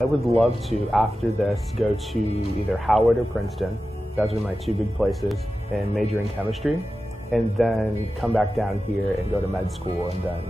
I would love to, after this, go to either Howard or Princeton. Those are my two big places, and major in chemistry, and then come back down here and go to med school, and then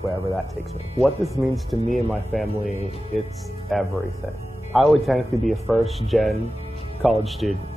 wherever that takes me. What this means to me and my family, it's everything. I would technically be a first gen college student,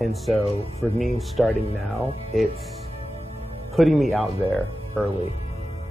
and so for me, starting now, it's putting me out there early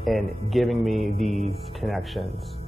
and giving me these connections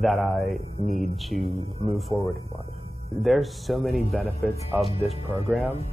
that I need to move forward in life. There's so many benefits of this program,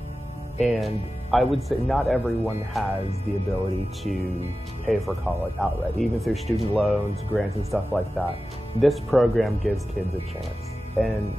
and I would say not everyone has the ability to pay for college outright, even through student loans, grants, and stuff like that. This program gives kids a chance, and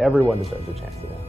everyone deserves a chance, you know.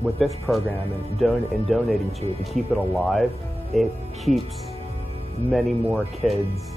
With this program and, don- and donating to it to keep it alive, it keeps many more kids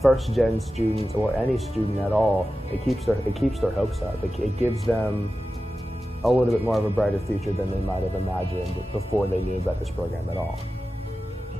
first gen students or any student at all, it keeps their it keeps their hopes up. It, it, gives them a little bit more of a brighter future than they might have imagined before they knew about this program at all.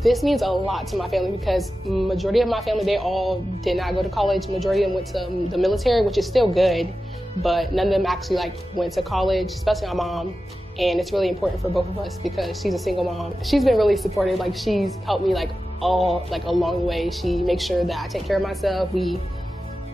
This means a lot to my family because majority of my family they all did not go to college. Majority of them went to um, the military, which is still good, but none of them actually like went to college, especially my mom. And it's really important for both of us because she's a single mom. She's been really supportive. Like she's helped me like all like along the way. She makes sure that I take care of myself. We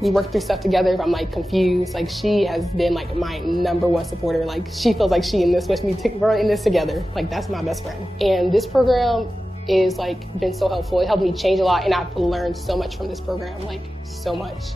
we work through stuff together if I'm like confused. Like she has been like my number one supporter. Like she feels like she in this with me. We're in this together. Like that's my best friend. And this program is like been so helpful. It helped me change a lot, and I've learned so much from this program. Like so much.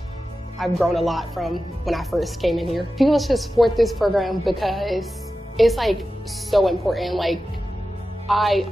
I've grown a lot from when I first came in here. People should support this program because it's like so important. Like I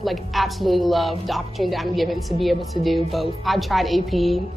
like absolutely love the opportunity that I'm given to be able to do both. I've tried AP,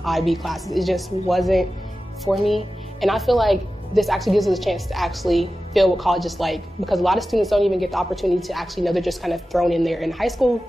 IB classes. It just wasn't for me. And I feel like this actually gives us a chance to actually feel what college is like because a lot of students don't even get the opportunity to actually know they're just kind of thrown in there in high school.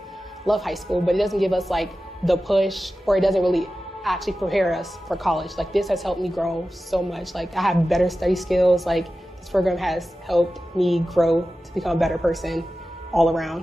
Love high school, but it doesn't give us like the push or it doesn't really actually prepare us for college. Like this has helped me grow so much. Like I have better study skills. Like this program has helped me grow to become a better person all around.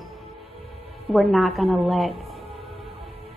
We're not going to let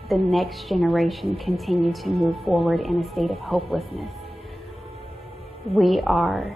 the next generation continue to move forward in a state of hopelessness. We are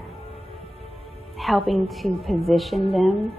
helping to position them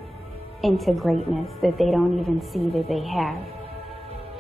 into greatness that they don't even see that they have.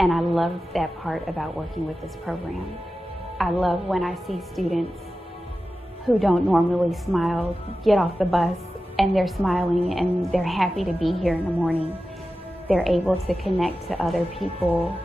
And I love that part about working with this program. I love when I see students who don't normally smile get off the bus and they're smiling and they're happy to be here in the morning. They're able to connect to other people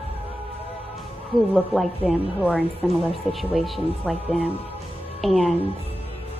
who look like them, who are in similar situations like them. And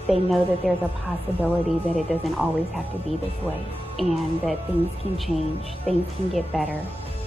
they know that there's a possibility that it doesn't always have to be this way and that things can change, things can get better.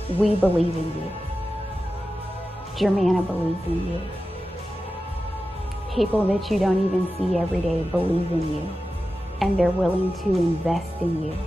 We believe in you. Germanna believes in you. People that you don't even see every day believe in you and they're willing to invest in you.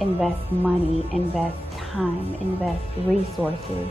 Invest money, invest time, invest resources,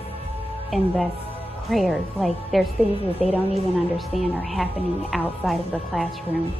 invest prayers. Like there's things that they don't even understand are happening outside of the classroom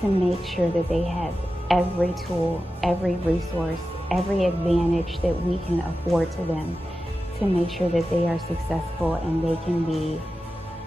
to make sure that they have every tool, every resource, every advantage that we can afford to them to make sure that they are successful and they can be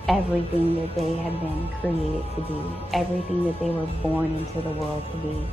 everything that they have been created to be, everything that they were born into the world to be.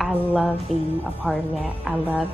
I love being a part of that. I love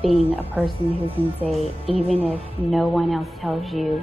being a person who can say, even if no one else tells you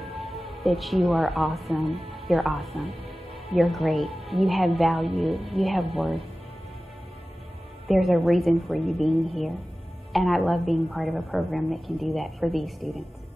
that you are awesome, you're awesome. You're great. You have value. You have worth. There's a reason for you being here. And I love being part of a program that can do that for these students.